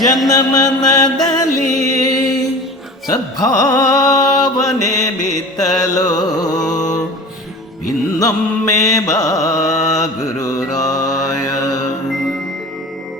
ಜನಮನದಲ್ಲಿ ಸದ್ಭಾವನೆ ಬಿತ್ತಲು ಇನ್ನೊಮ್ಮೆ ಬಾ ಗುರುರಾಯ.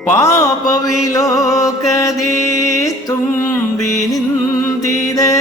ಪಾಪ ವಿಲೋಕದಿ ತುಂಬಿ ನಿಂತಿದೆ.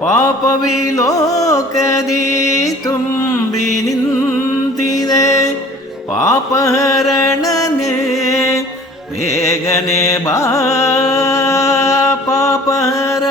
ಪಾಪ ವಿಲೋಕದಿ ತುಂಬಿ ನಿಂತಿದೆ. ಪಾಪಹರಣನೆ ಬೇಗನೆ ಬಾ ಪಾಪಹರಣನೆ.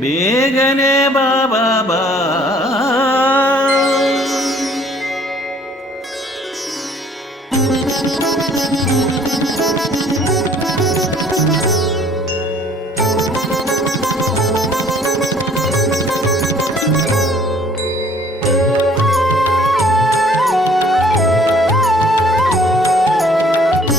ಬೇಗನೆ ಬಾ ಬಾ.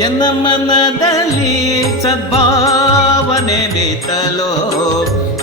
ಜನಮನದಲ್ಲಿ ಸದ್ಭಾವನೆ ಬಿತ್ತಲು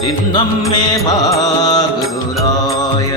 ಇನ್ನೊಮ್ಮೆ ಬಾಗುರಾಯ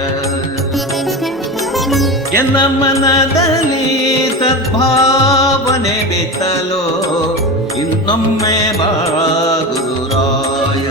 ಜನಮನದಲ್ಲಿ ಸದ್ಭಾವನೆ ಬಿತ್ತಲು ಇನ್ನೊಮ್ಮೆ ಬಾಗುರಾಯ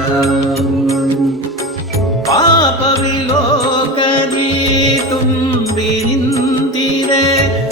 ಪಾಪ ವಿಲೋಕದಿ ತುಂಬಿ ನಿಂತಿದೆ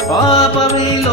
ಪಾಪ ವಿಲೋಕದಿ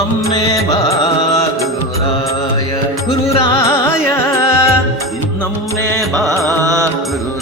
നമ്മേ ബാഗുരായ ഗുരുരായ. ഗുരുരായ ഇന്നമ്മേ ബാഗുരായ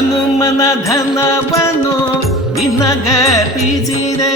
ಹನುಮನ ಧನವನು ನಿನಗಟಿಸಿದೆ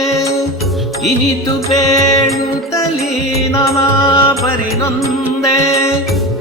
ಇನಿತು ಬೇಳುತ್ತಲಿ ನಾನಾ ಪರಿನೊಂದೆ.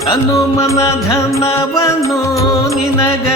ಹನುಮನ ಧನವನು ನಿನಗಟಿಸಿದೆ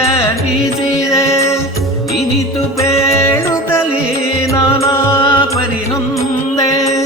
ಇನಿತು ಬೇಳುತ್ತಲಿ ನಾನಾ ಪರಿನೊಂದೆ.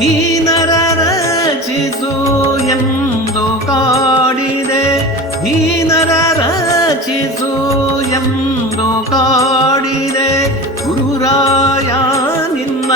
ಹೀನರ ರಚಿಸು ಎಂದು ಕಾಡಿದೆ. ಹೀನರ ರಚಿಸು ಕಾಡಿದೆ ಗುರುರಾಯ ನಿನ್ನ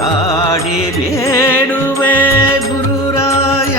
ಕಾಡಿ ಬೇಡುವೆ ಗುರುರಾಯ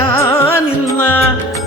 ನಿನ್ನ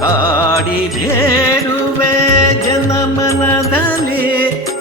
ಕಾಡಿ ಬೇಡುವೆ ಜನಮನದಲ್ಲಿ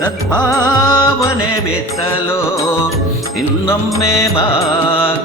ಸದ್ಭಾವನೆ ಬಿತ್ತಲು ಇನ್ನೊಮ್ಮೆ ಬಾ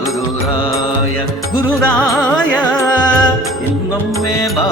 ಗುರುರಾಯ ಗುರುರಾಯ ಇನ್ನೊಮ್ಮೆ ಬಾ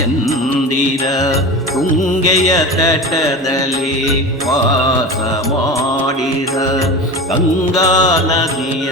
ಚಂದಿರ ತುಂಗೆಯ ತಟದಲ್ಲಿ ವಾಸ ಮಾಡಿರ ಗಂಗಾ ನದಿಯ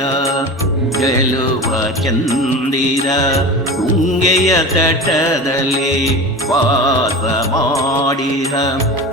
ಗೆಲುವ ಚಂದಿರ ತುಂಗೆಯ ತಟದಲ್ಲಿ ವಾಸ ಮಾಡಿರ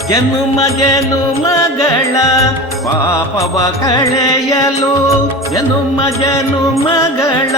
ಜನುಮ ಜನುಮಗಳ ಪಾಪವ ಕಳೆಯಲು ಜನುಮ ಜನುಮಗಳ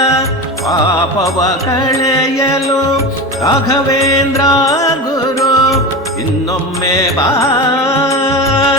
ಪಾಪವ ಕಳೆಯಲು ರಾಘವೇಂದ್ರ ಗುರು ಇನ್ನೊಮ್ಮೆ ಬಾ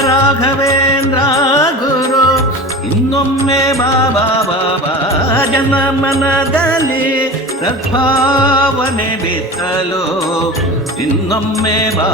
ರಾಘವೇಂದ್ರ ಗುರು ಇನ್ನೊಮ್ಮೆ ಬಾಬಾ ಬಾಬಾ ಜನಮನದಲ್ಲಿ ಸದ್ಭಾವನೆ ಬಿತ್ತಲು ಇನ್ನೊಮ್ಮೆ ಬಾ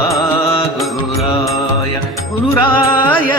ಗುರುರಾಯ ಗುರು ಗುರುರಾಯ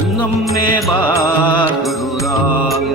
ಇನ್ನೊಮ್ಮೆ ಬಾ ಗುರುರಾಯ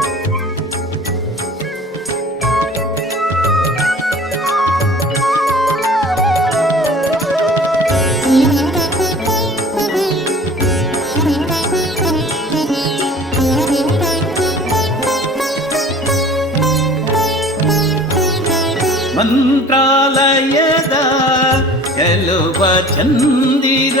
నెలువ చందిర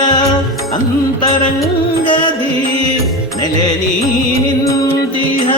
అంతరంగది నెలని నిందిహ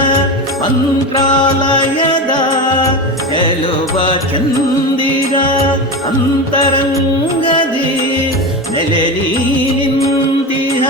మంత్రాలయద నెలువ చందిర అంతరంగది నెలని నిందిహ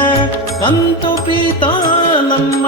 కంతు పితానమ్మ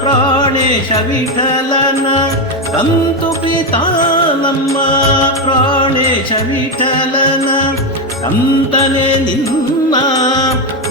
ప్రాణేశ విఠలన కంతు పితానమ్మ ప్రాణేశ విఠలన ಸಂತನೆ ನಿನ್ನ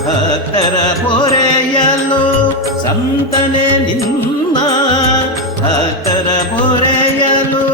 ಭಕ್ತರ ಪೊರೆಯಲು ಸಂತನೆ ನಿನ್ನ ಭಕ್ತರ ಪೊರೆಯಲು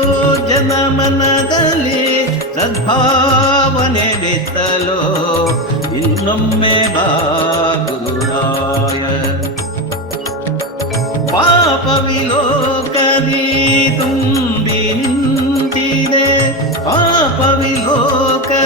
ಜನಮನದಲ್ಲಿ ಸದ್ಭಾವನೆ ಬಿತ್ತಲು ಇನ್ನೊಮ್ಮೆ ಬಾ ಗುರುರಾಯ ಪಾಪ ವಿಲೋಕದಿ ತುಂಬಿ ನಿಂತಿದೆ ಪಾಪ ವಿಲೋಕದಿ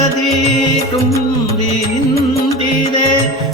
ஆதிக்கும் தீந்திரே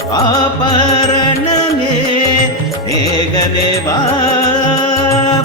பாபரணமே மேகதேவா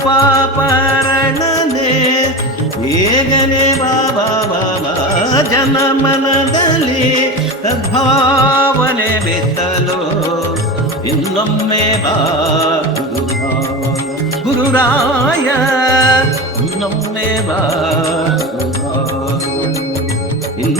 பாபரணமே மேகனே பாபா ஜனமனதலி தத்பாவனே மெத்தலோ இன்னொம்மே பா குருராய இன்னொம்மே பா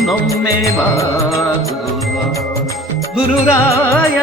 ಇನ್ನೊಮ್ಮೆ ಬಾ ಗುರುರಾಯ. ಗುರುರಾಯ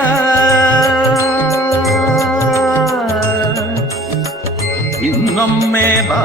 ಇನ್ನೊಮ್ಮೆ ಬಾ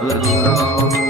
ಗುರುರಾಯ